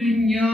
Dünya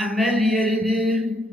amel yeridir.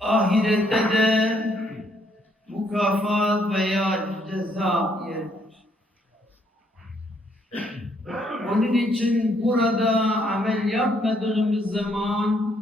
Ahirette de mukafat veya ceza yeridir. Onun için burada amel yapmadığımız zaman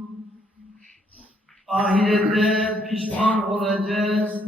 ahirette pişman olacağız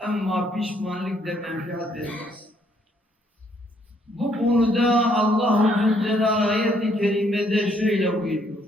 ama pişmanlık da menfiat vermez. Bu konuda Allah-u Zülcelal ayet-i kerimede şöyle buyuruyor.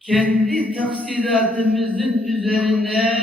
Kendi taksiratımızın üzerine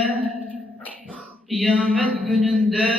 kıyamet gününde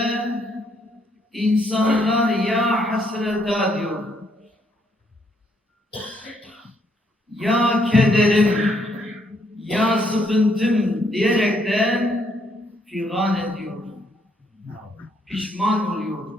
insanlar ya hasreta diyor. Ya kederim, ya sıkıntım diyerekten figan ediyor Pişman oluyor.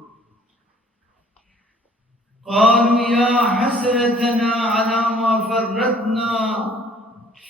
قالوا يا حسرتنا على ما فرطنا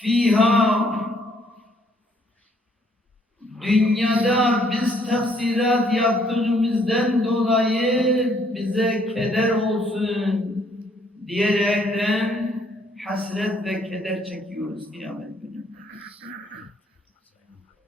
فيها Dünyada biz taksirat yaptığımızdan dolayı bize keder olsun diyerekten hasret ve keder çekiyoruz kıyamet günü.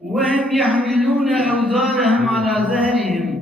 وَهُمْ يَحْمِلُونَ اَوْزَارَهُمْ عَلَى زَهْرِهِمْ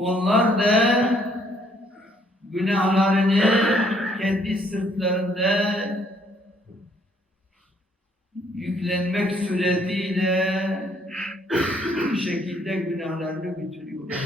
onlar da günahlarını kendi sırtlarında yüklenmek suretiyle bu şekilde günahlarını götürüyorlar.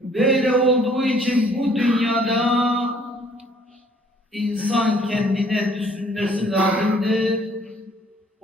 Böyle olduğu için bu dünyada insan kendine düşünmesi lazımdır.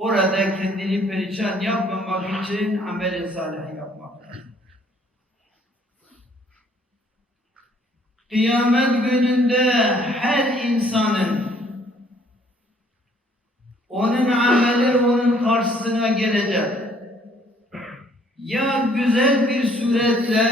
Orada kendini perişan yapmamak için amel-i salih yapmak. Kıyamet gününde her insanın onun ameli onun karşısına gelecek. Ya güzel bir suretle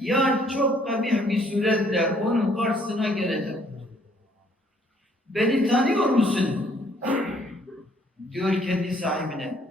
ya çok kabih bir suretle onun karşısına gelecek. Beni tanıyor musun? Diyor kendi sahibine.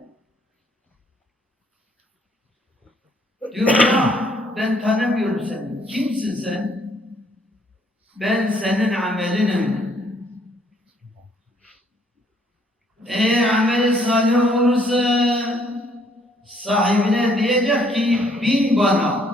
Diyor ya ben tanımıyorum seni. Kimsin sen? Ben senin amelinim. Eğer ameli salih olursa sahibine diyecek ki bin bana.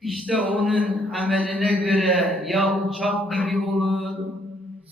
İşte onun ameline göre ya uçak gibi olur,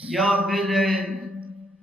ya böyle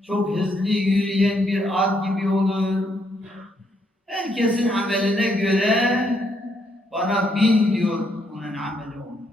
çok hızlı yürüyen bir at gibi olur. Herkesin ameline göre bana bin diyor onun ameli olur.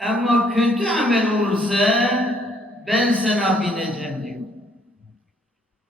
Ama kötü amel olursa ben sana bineceğim diyor.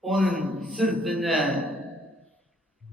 Onun sırtına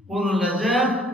konulacak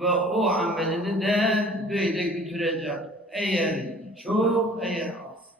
ve o amelini de böyle götürecek. Eğer çok, eğer az.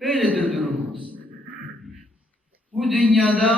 Böyledir durumumuz. Bu dünyada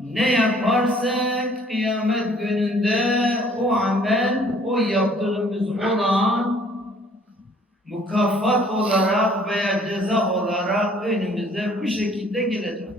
ne yaparsak kıyamet gününde o amel, o yaptığımız olan mukafat olarak veya ceza olarak önümüze bu şekilde gelecek.